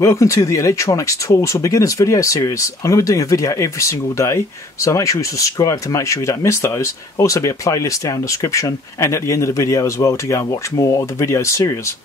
Welcome to the Electronics Tools for Beginners video series. I'm going to be doing a video every single day, so make sure you subscribe to make sure you don't miss those. Also be a playlist down in the description and at the end of the video as well to go and watch more of the video series.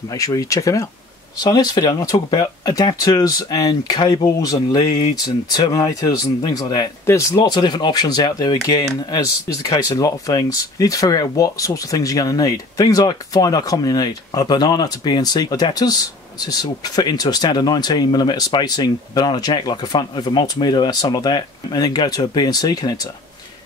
So make sure you check them out. So in this video I'm going to talk about adapters and cables and leads and terminators and things like that. There's lots of different options out there again, as is the case in a lot of things. You need to figure out what sorts of things you're going to need. Things I find I commonly need are banana to BNC adapters, this will fit into a standard 19mm spacing banana jack like a front over multimeter or something like that and then go to a BNC connector.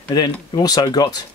And then we've also got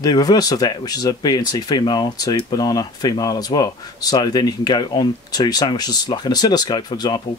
the reverse of that which is a BNC female to banana female as well. So then you can go on to something which is like an oscilloscope for example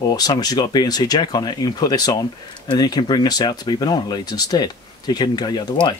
or something which has got a BNC jack on it. You can put this on and then you can bring this out to be banana leads instead. So you can go the other way.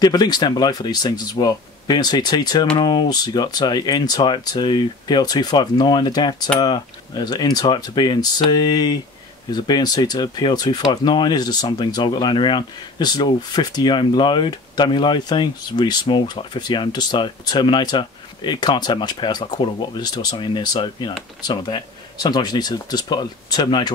There'll be links down below for these things as well. BNC-T terminals, you've got a N-type to PL259 adapter, there's an N-type to BNC, there's a BNC to PL259, these are just some things I've got laying around. This is a little 50 ohm load, dummy load thing, it's really small, it's like 50 ohm, just a terminator. It can't take much power, it's like quarter watt resistor or something in there, so you know, some of that. Sometimes you need to just put a terminator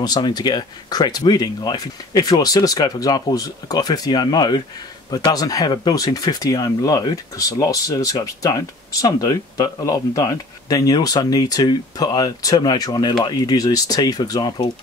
on something to get a correct reading. Like if, you, if your oscilloscope, for example, has got a 50 ohm mode, but doesn't have a built-in 50 ohm load, because a lot of oscilloscopes don't, some do, but a lot of them don't, then you also need to put a terminator on there, like you'd use this T for example,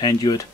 and you would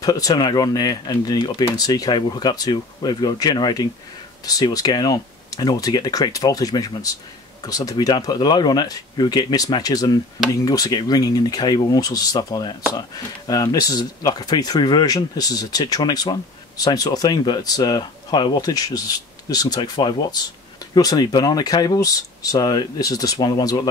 put the terminator on there, and then you've got a BNC cable hook up to wherever you're generating to see what's going on, in order to get the correct voltage measurements. Because if we don't put the load on it, you'll get mismatches, and you can also get ringing in the cable and all sorts of stuff like that. So um, this is like a feed-through version. This is a Tektronix one same sort of thing, but it's uh, higher wattage. This, this can take 5 watts. You also need banana cables, so this is just one of the ones we've got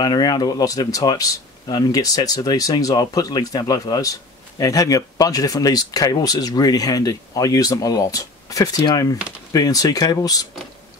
laying around. I've got lots of different types. Um, get sets of these things. I'll put links down below for those. And having a bunch of different these cables is really handy. I use them a lot. 50 ohm BNC cables.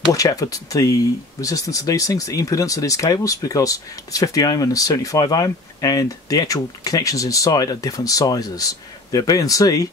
Watch out for the resistance of these things, the impedance of these cables, because there's 50 ohm and there's 75 ohm, and the actual connections inside are different sizes. They're BNC,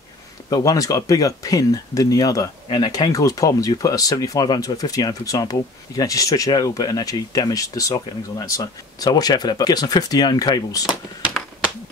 but one has got a bigger pin than the other and that can cause problems. You put a 75 ohm to a 50 ohm for example, you can actually stretch it out a little bit and actually damage the socket and things like that. So, so watch out for that. But get some 50 ohm cables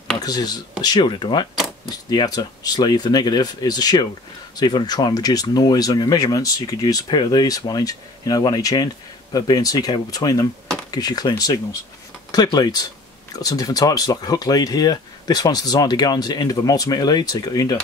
because it's shielded, alright? The outer sleeve, the negative, is the shield. So if you want to try and reduce noise on your measurements, you could use a pair of these, one each, you know, one each end, but a BNC cable between them, gives you clean signals. Clip leads. Got some different types, like a hook lead here. This one's designed to go onto the end of a multimeter lead, so you've got your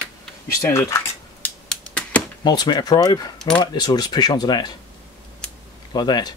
your standard multimeter probe, right, this will just push onto that, like that.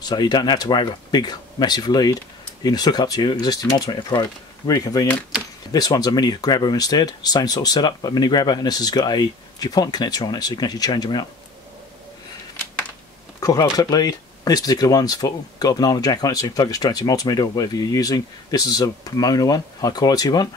So you don't have to worry about a big massive lead, you can just hook up to your existing multimeter probe, really convenient. This one's a mini grabber instead, same sort of setup, but mini grabber, and this has got a DuPont connector on it, so you can actually change them out. Crocodile clip lead, this particular one's for, got a banana jack on it, so you can plug it straight to your multimeter or whatever you're using. This is a Pomona one, high quality one.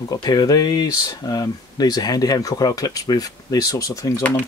I've got a pair of these. Um, these are handy, having crocodile clips with these sorts of things on them.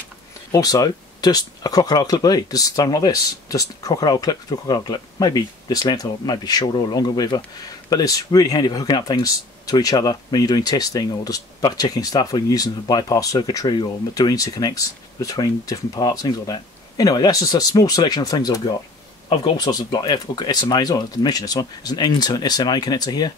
Also, just a crocodile clip lead, just something like this. Just crocodile clip to crocodile clip. Maybe this length or maybe shorter or longer, whatever. But it's really handy for hooking up things to each other when you're doing testing or just buck checking stuff or using the bypass circuitry or doing interconnects between different parts, things like that. Anyway, that's just a small selection of things I've got. I've got all sorts of like SMAs, oh, I didn't mention this one. There's an N to an SMA connector here.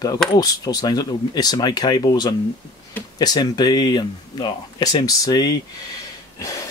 But I've got all sorts of things, little SMA cables and SMB and oh, SMC.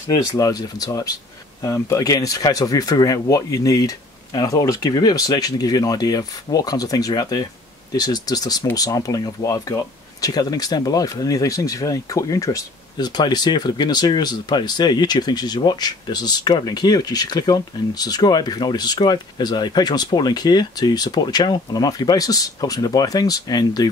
There's loads of different types. Um, but again, it's a case of you figuring out what you need. And I thought I'll just give you a bit of a selection to give you an idea of what kinds of things are out there. This is just a small sampling of what I've got. Check out the links down below for any of these things if they caught your interest. There's a playlist here for the beginner series, there's a playlist there, YouTube thinks you should watch. There's a subscribe link here which you should click on and subscribe if you're not already subscribed. There's a Patreon support link here to support the channel on a monthly basis, helps me to buy things and do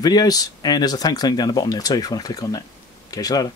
videos, and there's a thanks link down the bottom there too if you want to click on that. Catch you later.